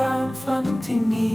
ตามฝันที่มี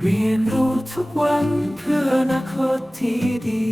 เรียนรู้ทุกวันเพื่ออนาคตที่ดี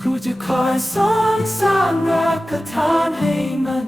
ครูจะคอยสอนสร้างรากฐานให้มัน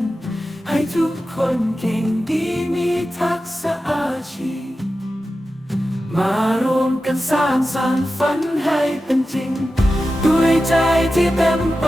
ให้ทุกคนเก่งดีมีทักษะอาชีพมารวมกันสร้างสรรค์ฝันให้เป็นจริง ด้วยใจที่เต็มไป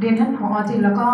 เรียนท่านผอจินแล้วก็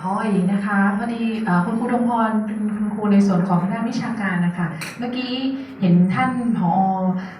ผออีนะคะพอดีคุณครูดวงพรเป็นคุณครูในส่วนของทางด้านวิชาการนะคะ เมื่อกี้เห็นท่านผอ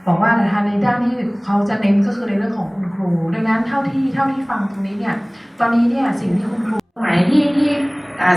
บอกว่าทางในด้านที่เขาจะเน้นก็คือในเรื่องของคุณครู ดังนั้นเท่าที่เท่าที่ฟังตรงนี้เนี่ยตอนนี้เนี่ยสิ่งที่คุณครูหมายที่ที่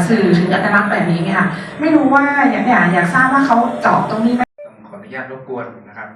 สื่อถึงอัตลักษณ์แบบนี้เนี่ยค่ะไม่รู้ว่าอยากอยากอยากทราบว่าเขาเจาะตรงนี้ไหมต้องขออนุญาตรบกวนนะครับ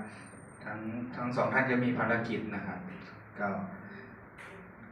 ทั้งทั้งสองท่านจะมีภารกิจนะครับก็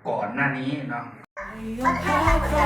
ก่อนหน้านี้เนาะ ไม่ยอมแพ้ใคร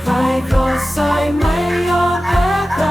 ใครก็ใส่ไม่ยอมแพ้ใคร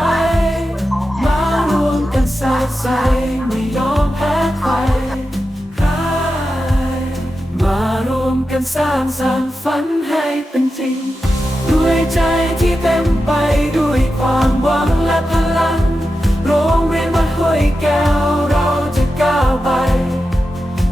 มารวมกันสร้างสรรค์ไม่ยอมแพ้ใครใคร มารวมกันสร้างสรรค์ฝันให้เป็นจริง ด้วยใจที่เต็มไปด้วยความหวังและพลัง โรงเรียนวัดห้วยแก้วเราจะก้าวไป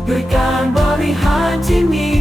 ด้วยการบริหารที่มี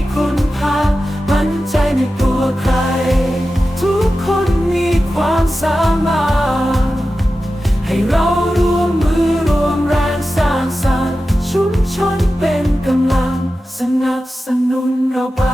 สนับสนุนเราไป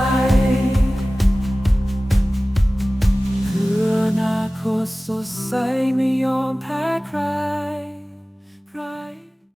เพื่อนาคตสดใสไม่ยอมแพ้ใคร